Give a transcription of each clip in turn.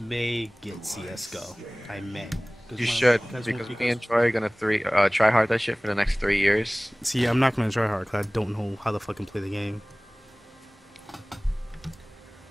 may get CS:GO. I may. You should, when- because me and Troy are gonna three uh, try hard that shit for the next three years. See, I'm not gonna try hard because I don't know how to fucking play the game.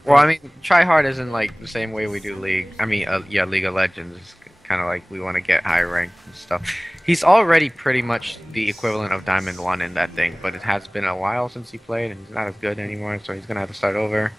Well, I mean, try hard isn't like the same way we do League. I mean, uh, yeah, League of Legends is kind of like we want to get high rank and stuff. He's already pretty much the equivalent of Diamond One in that thing, but it has been a while since he played, and he's not as good anymore, so he's gonna have to start over.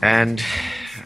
And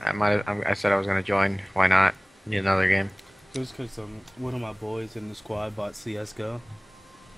I might, I I said I was gonna join. Why not? Need another game. It was because um, one of my boys in the squad bought CS:GO.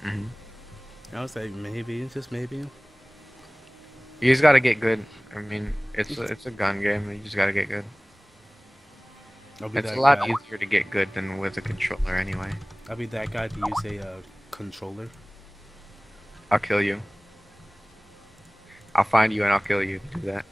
hmm I was like, maybe, just maybe. You just gotta get good. I mean, it's a, it's a gun game. You just gotta get good. It's a lot guy. easier to get good than with a controller anyway. I'll be that guy to use a uh, controller. I'll kill you. I'll find you and I'll kill you. Do that.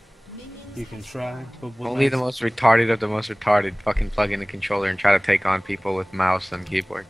You can try, but what Only the most retarded of the most retarded fucking plug in the controller and try to take on people with mouse and keyboard.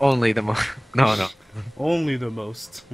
Only the most. No, no. only the most.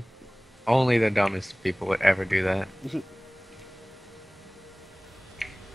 Only the dumbest people would ever do that.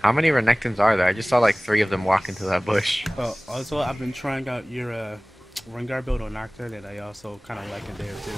How many Renekton's are there? I just saw like three of them walk into that bush. Oh, also, I've been trying out your uh, Rengar build on Nocturne that I also kind of like in there too.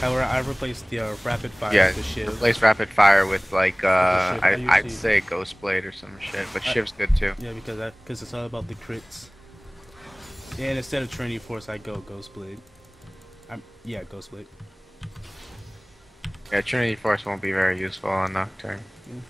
However, I replaced the uh, rapid fire yeah, with the shiv. replace rapid fire with like uh, I I'd say Ghost Blade or some shit, but I- Shiv's good too. Yeah, because that because it's all about the crits. Yeah, and instead of Trinity Force, I go Ghost Blade. I'm yeah, Ghost Blade. Yeah, Trinity Force won't be very useful on Nocturne. Mm.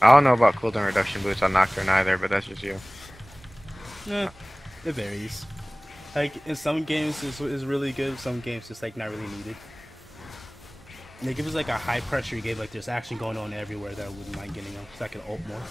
I don't know about cooldown reduction boots on Nocturne either, but that's just you. Yeah, it varies. Like in some games it's, is really good. Some games it's like not really needed. Like if it was like a high pressure game, like there's action going on everywhere, that I wouldn't mind getting them. So I can ult more.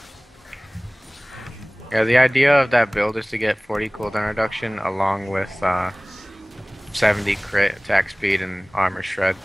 Yeah, the idea of that build is to get 40 cooldown reduction along with uh, 70 crit attack speed and armor shred.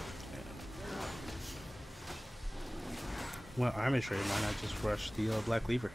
Well, armor shred, why not just rush the uh, Black Cleaver?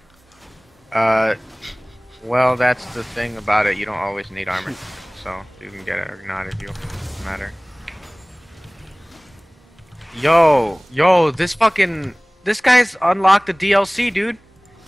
Uh, well, that's the thing about it. You don't always need armor, so you can get it or not if you matter. Yo, yo, this fucking this guy's unlocked the DLC, dude.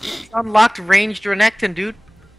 He unlocked ranged Renekton, dude.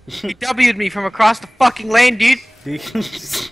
He W'd me from across the fucking lane, dude.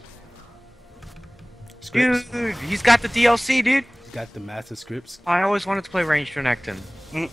Dude, he's got the DLC, dude. he Got the massive scripts. I always wanted to play ranged Renekton. Mm.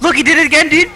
Look, he did it again, dude.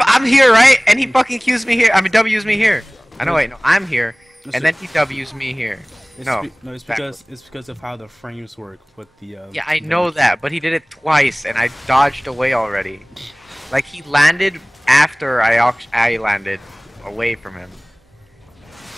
I'm here, right? And he fucking Qs me here. I mean, W's me here. I know, wait, no, I'm here, and then he W's me here. It's No, no, it's because it's because of how the frames work with the. Uh, Yeah, I know that, but he did it twice, and I dodged away already. Like he landed after I I landed away from him.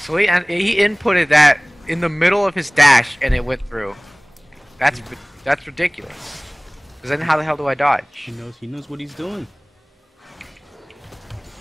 So he and he inputted that in the middle of his dash, and it went through. That's that's ridiculous. Because then how the hell do I dodge? He knows. He knows what he's doing.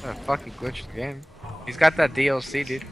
A fucking glitched the game. He's got that DLC, dude.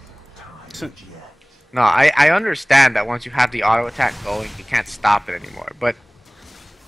No, I, I understand that once you have the auto attack going, you can't stop it anymore. But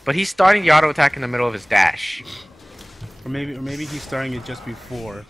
but he's starting the auto attack in the middle of his dash. Or maybe, or maybe he's starting it just before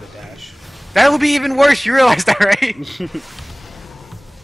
the dash. That would be even worse. You realize that, right?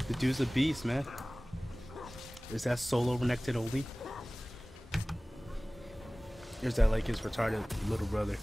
The dude's a beast, man. Is that solo connected only? Or is that like his retarded little brother?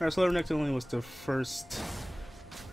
Alright, solo connected only was the first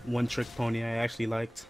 one-trick pony I actually liked.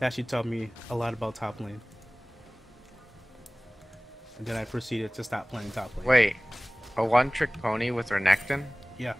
It actually taught me a lot about top lane. And then I proceeded to stop playing top lane. Wait, a one-trick pony with Renekton? Yeah,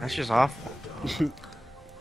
That's just awful.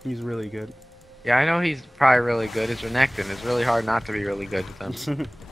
he's really good. Yeah, I know he's probably really good. It's Renekton. It's really hard not to be really good with him.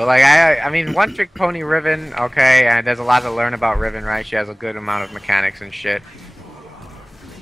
But like I, I mean, one trick pony Riven, okay, and there's a lot to learn about Riven, right? She has a good amount of mechanics and shit.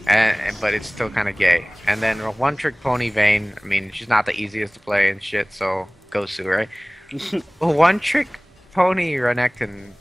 And, but it's still kind of gay. And then one trick pony Vayne, I mean, she's not the easiest to play and shit, so Gosu, right? One trick pony Renekton,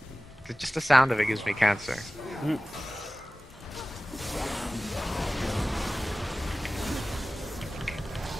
just the sound of it gives me cancer.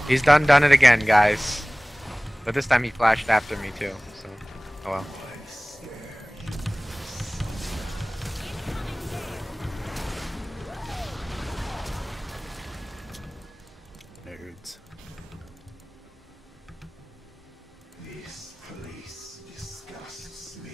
He's done done it again, guys. But this time he flashed after me too. Oh well. Nerds. This place disgusts me.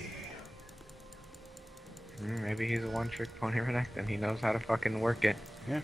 Hmm, maybe he's a one-trick pony redneck, and he knows how to fucking work it. Yeah.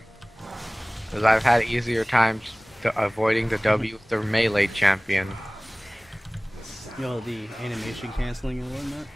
Because I've had easier times avoiding the W with their melee champion. You know, the animation canceling and whatnot.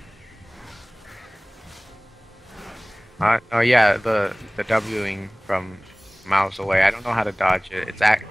Uh, oh yeah, the the Wing from miles away. I don't know how to dodge it. It's act,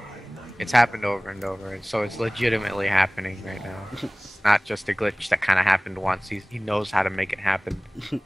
it's happened over and over, and so it's legitimately happening right now. it's not just a glitch that kind of happened once. He's, he knows how to make it happen,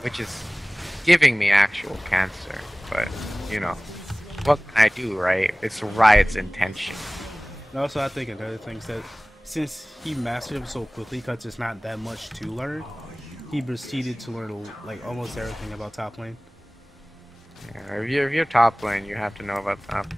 which is giving me actual cancer. But you know, what can I do, right? It's Riot's intention. And also, I think another thing that since he mastered him so quickly, because it's not that much to learn, he proceeded to learn like almost everything about top lane. Yeah, if you're, if you're top lane, you have to know about top.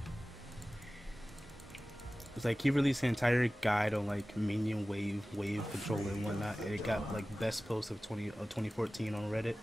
It's like he released an entire guide on like minion wave, wave control and whatnot, and it got like best post of 20 of 2014 on Reddit.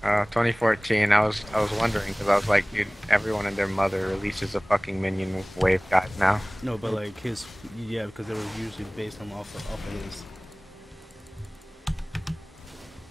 Uh, 2014. I was I was wondering because I was like, dude, everyone and their mother releases a fucking minion wave guide now. No, but like his, yeah, because they were usually based on off of, off of his.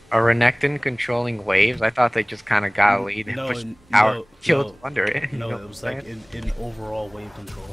A Renekton controlling waves? I thought they just kind of got a lead and No, pushed power, no, killed no. under it. you No, know it was like in, in overall wave control.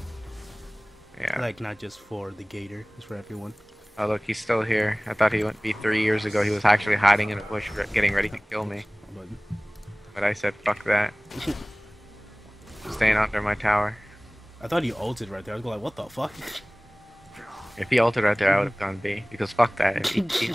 yeah. Like not just for the Gator, it's for everyone. oh look, he's still here. I thought he wouldn't be three years ago. He was actually hiding in a bush, getting ready to kill me. But But I said, fuck that. Staying under my tower. I thought he ulted right there. I was going like, what the fuck? If he ulted right there, I would have gone B. Because fuck that. He, he,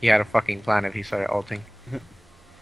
he had a fucking plan if he started ulting.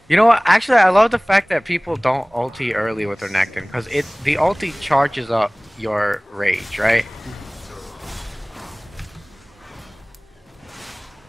You know what? Actually, I love the fact that people don't ulti early with their Nectin. Because it the ulti charges up your rage, right?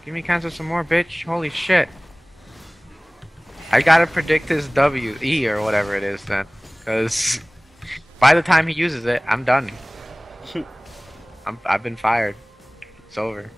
Give me cancel some more, bitch. Holy shit. I gotta predict his W, E, or whatever it is then. Because by the time he uses it, I'm done. I'm, I've been fired. It's over.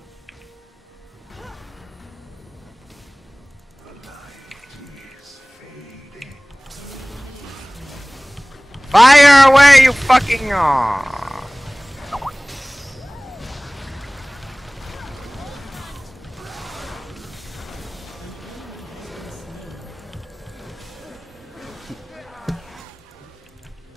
Fire away, you fucking aw.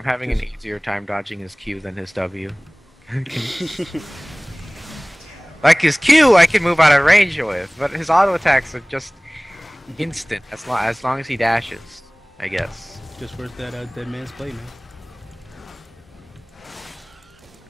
I'm having an easier time dodging his Q than his W. like his Q, I can move out of range with, but his auto attacks are just instant as long as long as he dashes. I guess Just worth that uh, dead man's play, man.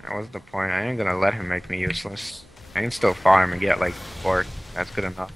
that was the point. I ain't gonna let him make me useless. I can still farm and get like four. That's good enough.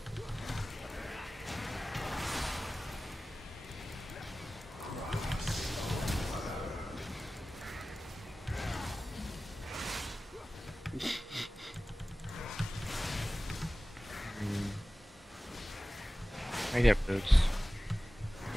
I get boots.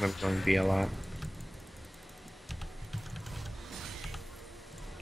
I'm going B a lot.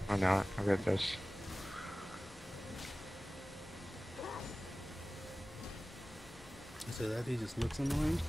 Oh, or not. I'll get this. So that he just looks annoying.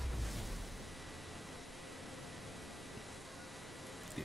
Yeah.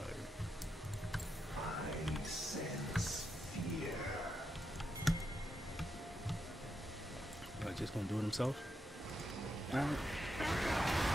alright. Oh, just gonna do it himself.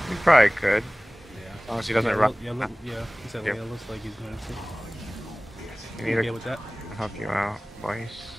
He probably could. Yeah. As long as he doesn't yeah, run. Yeah, look, yeah. He said, Yep. looks like he's going to. You need to with that? help you out, boys.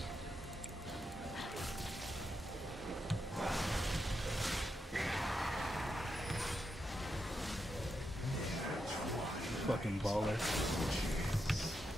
Fucking baller.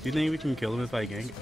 Do you think we can kill him if I gank?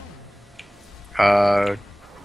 Uh,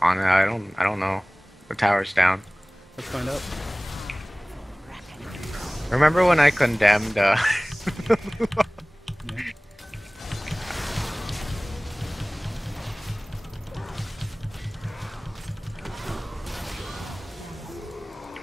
on I don't, I don't know. The tower's down. Let's find out. Remember when I condemned? Uh, Yeah.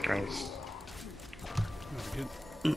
Christ. Good.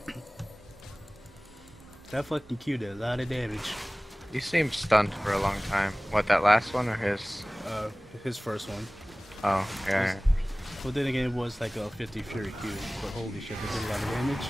that fucking Q did a lot of damage. He seemed stunned for a long time. What, that last one or his? Uh, his first one. Oh, yeah. yeah. But then again, it was like a 50 Fury Q, but holy shit, that did a lot of damage.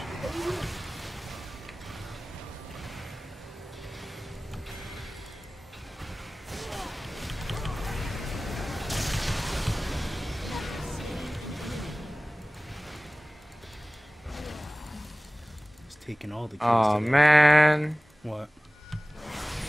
It's taking all the kills. Oh, man. What?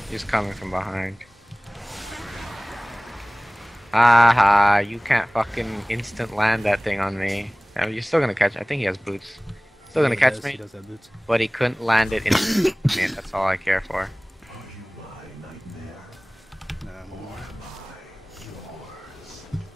He's coming from behind. Aha, you can't fucking instant land that thing on me. I mean, you're still gonna catch. I think he has boots. Still gonna catch does- me, He does have boots. but he couldn't land it instantly. Man, that's all I care for.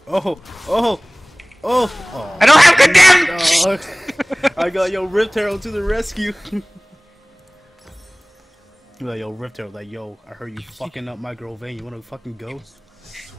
Oh, oh, oh, oh. I don't have oh, good damage. I got yo Rift Herald to the rescue. like yo Rift Herald, like yo, I heard you fucking up my girl Vayne. You wanna fucking go?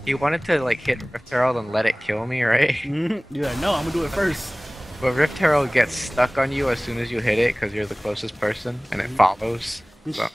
He wanted to like hit Rift Herald and let it kill me, right? Mm-hmm. You're no, I'm gonna do it first. But Rift Herald gets stuck on you as soon as you hit it because you're the closest person, and it follows. So,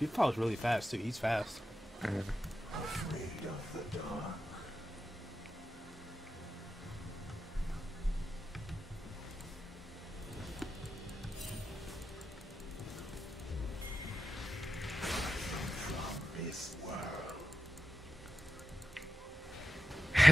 He follows really fast too. He's fast. uh,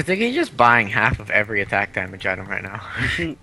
I think he's just buying half of every attack damage item right now.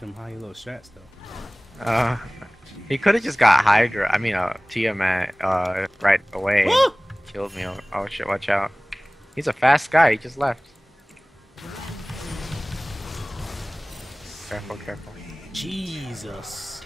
Them high low strats though. Uh, he could have just got Hydra. I mean, uh, Tiamat uh, right away. Killed me. Oh, shit! Watch out. He's a fast guy. He just left. Careful, careful. Jesus.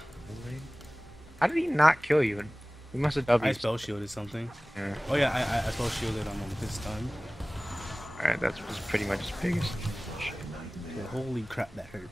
How did he not kill you? He must have I W. spell shielded something. Yeah. Oh yeah, I I, I spell shielded on him this time. Alright, that was pretty much his biggest. Holy crap, that hurt.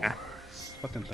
Yeah.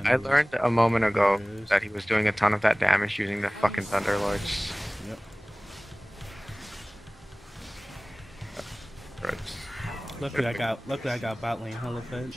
I learned a moment ago that he was doing a ton of that damage using the fucking Thunderlords. Yep. Right. Luckily I got luckily I got bot lane hella fed.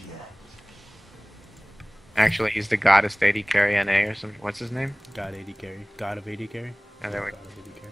Actually, he's the goddess AD carry NA or something. What's his name? God AD carry. God of AD carry. And there we God of AD carry.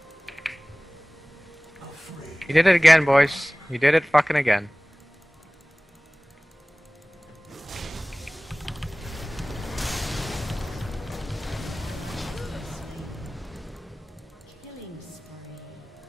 He did it again, boys. He did it fucking again.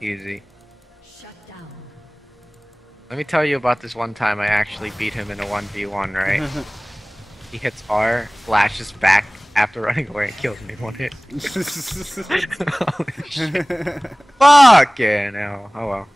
Easy. Let me tell you about this one time I actually beat him in a 1v1, right? he hits R, flashes back after running away and kills me one hit. Fucking hell. Oh well.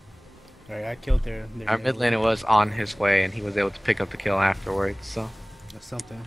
Alright, I killed their, their Our mid laner was on his way and he was able to pick up the kill afterwards, so That's something.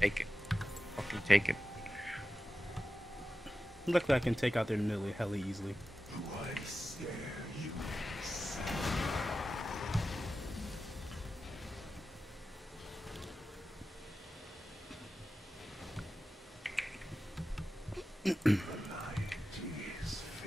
take it. Fucking take it. Luckily I can take out their mid lane hella easily.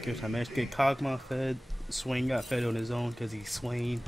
Good, I managed to get Kog'Maw fed. Swain got fed on his own because he's Swain.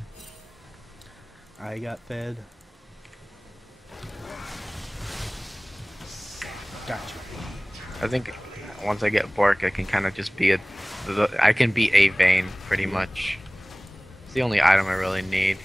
I got fed. Gotcha. I think once I get Bork, I can kind of just be a. The, I can be a Vayne pretty much. It's the only item I really need.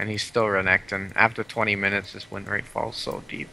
And he's still Renekton. After 20 minutes, his win rate falls so deep.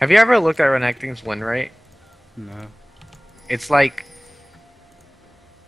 Have you ever looked at Renekton's win rate? No. It's like.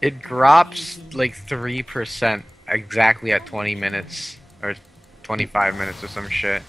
It drops like 3% exactly at 20 minutes. Or 25 minutes or some shit.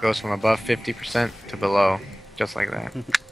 Goes from above 50% to below. Just like that.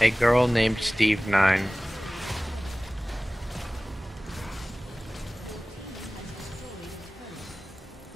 A girl named Steve Nine.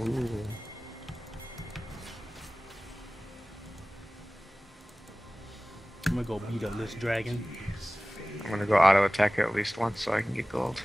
Ooh. I'm gonna go beat up this dragon. I'm gonna go auto attack it at least once so I can get gold.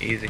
Easy.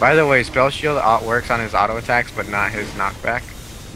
By the way, Spell Shield works on his auto attacks, but not his knockback.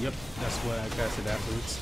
Yep, that's what I casted afterwards.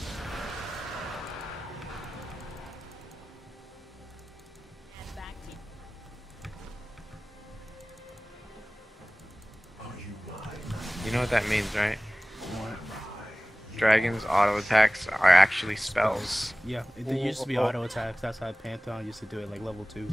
Know what that means, right? What? Dragons auto attacks are actually spells. Yeah, it, there used to be Oh. auto attacks. That's how Pantheon used to do it, like level two.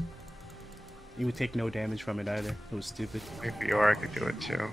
You would take no damage from it either. It was stupid. You are, I could do it too.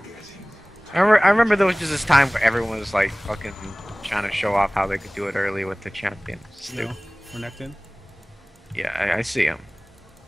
I remember, I remember there was just this time where everyone was like fucking trying to show off how they could do it early with the champion. You Stupid. know, Renekton. Yeah, I, I see him.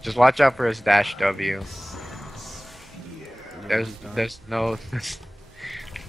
Just watch out for his dash W. There's there's no there's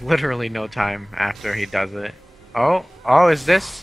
literally no time after he does it. Oh, oh, is this?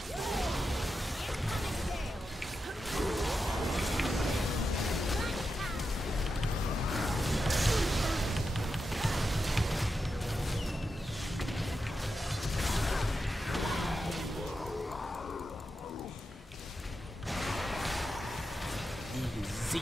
Easy.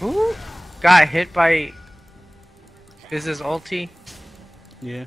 Who got hit by? Is his ulti? Yeah.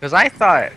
Cause I thought,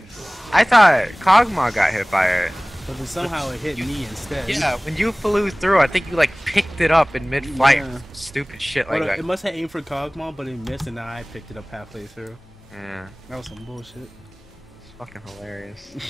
I thought Kog'Maw got hit by it. But then somehow it hit me instead. Yeah, when you flew through, I think you like picked it up in mid-flight. Yeah. Stupid shit like uh, that. it must have aimed for Kog'Maw, but it missed, and I picked it up halfway through. Yeah, That was some bullshit. it's fucking hilarious.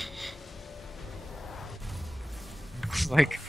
Like,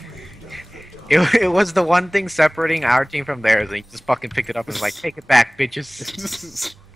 it, it was the one thing separating our team from theirs, and he just fucking picked it up and was like, "Take it back, bitches."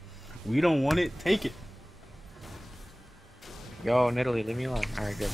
we don't want it. Take it. Yo, Nidalee, leave me alone. All right, good.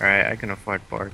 All right, I can afford Bork.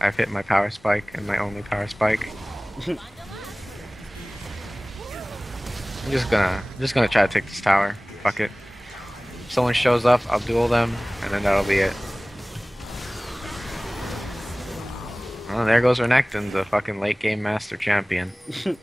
I've hit my power spike and my only power spike. I'm just gonna, I'm just gonna try to take this tower. Fuck it. If someone shows up, I'll duel them, and then that'll be it. Oh, there goes Renekton, the fucking late game master champion.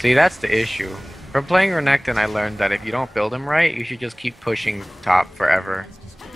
See, that's the issue. From playing Renekton, I learned that if you don't build him right, you should just keep pushing top forever.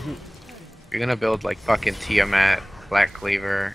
You're gonna build like fucking Tiamat, Black Cleaver.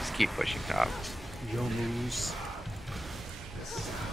Just keep pushing top. Yo moves.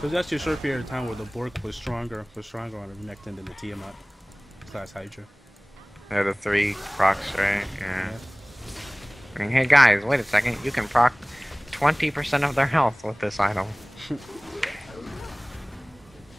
Because that's your short period of time where the Bork was stronger, was stronger on the Renekton than the Tiamat class Hydra. They're the three procs, right? Yeah. I mean, hey guys, wait a second. You can proc 20% of their health with this item.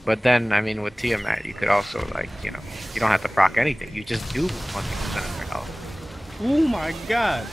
but then, I mean, with Tiamat, you could also, like, you know, you don't have to proc anything. You just do 20% of their health. Oh my god.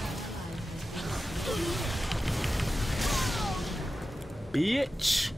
Bitch.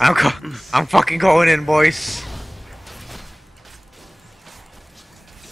I'm I'm fucking going in, boys.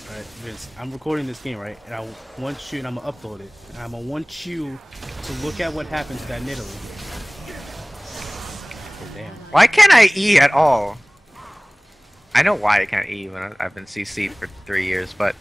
Alright, Vince, I'm recording this game, right? And I want you, and I'm gonna upload it. And I'm gonna want you to look at what happened to that Nidalee. Oh, damn. Why can't I E at all? I know why I can't E when I've been CC'd for three years, but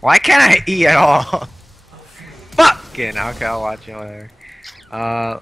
why can't I E at all? Fucking okay, I'll watch it whatever. Uh,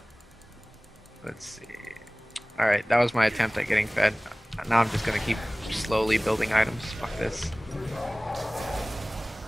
let's see. All right, that was my attempt at getting fed. Now I'm just gonna keep slowly building items. Fuck this.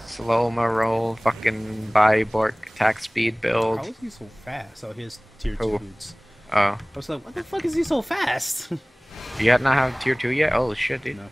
Slow ma roll, fucking buy Bork, attack speed build. How is he so fast? Oh, his tier 2 Who? boots. Oh, I was like, what the fuck is he so fast? you have not have tier two yet? Oh shit, dude. no.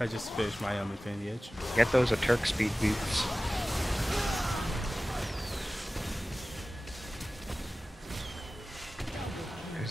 I just finished my um, Infinity Edge. Get those attack speed boots.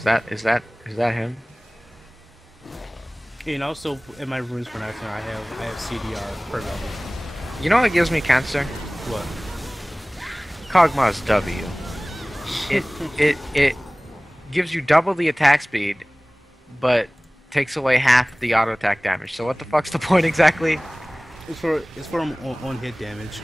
That is that is that him? And also, in my rooms for next I have I have CDR per level. You know what gives me cancer? What? Kog'Maw's W. It it it gives you double the attack speed, but takes away half the auto attack damage. So what the fuck's the point exactly? It's for it's for on, on hit damage,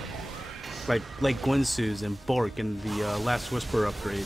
like like Guinsoo's and Bork and the uh, Last Whisper upgrade.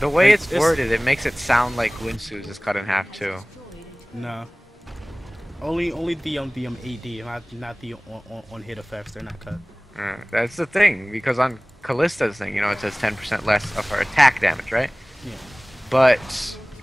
The way It's- it's, worded, it makes it sound like Guinsoo's is cut in half too. No. Only only the um the um AD, not not the on, on, on hit effects. They're not cut. Uh, that's the thing, because on Kalista's thing, you know, it says 10% less of her attack damage, right? Yeah. But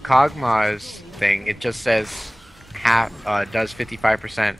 Kog'Maw's thing, it just says half uh, does 55%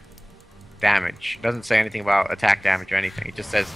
damage. It doesn't say anything about attack damage or anything. It just says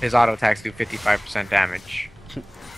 his auto attacks do 55% damage.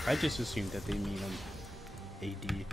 I just assumed that they mean um AD.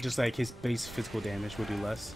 Just like his base physical damage will do less.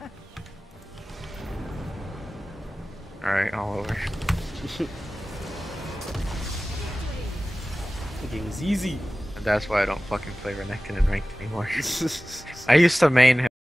Alright, all over. The game is easy. That's why I don't fucking play Renekton in ranked anymore. I used to main him.